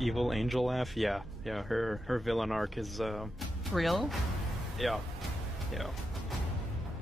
evil angel laugh. Yeah, yeah. Her her villain arc is uh, Real? yeah, yeah.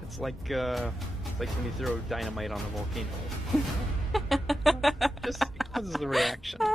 It's like uh, it's like when you throw dynamite on a volcano. Just causes the reaction.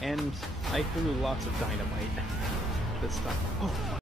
And I threw lots of dynamite this time. Oh,